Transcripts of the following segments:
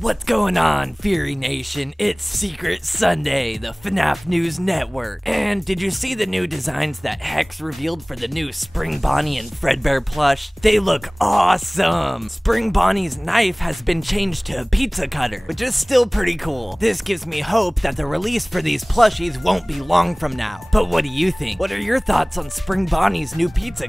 What's going on, Fury Nation? It's Secret Sunday, the FNAF News Network. And did you see the new designs that Hex revealed for the new Spring Bonnie and Fredbear plush? They look awesome! Spring Bonnie's knife has been changed to a pizza cutter, which is still pretty cool. This gives me hope that the release for these plushies won't be long from now. But what do you think? What are your thoughts on Spring Bonnie's new pizza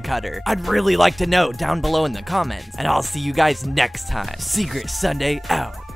cutter? I'd really like to know down below in the comments. And I'll see you guys next time. Secret Sunday out.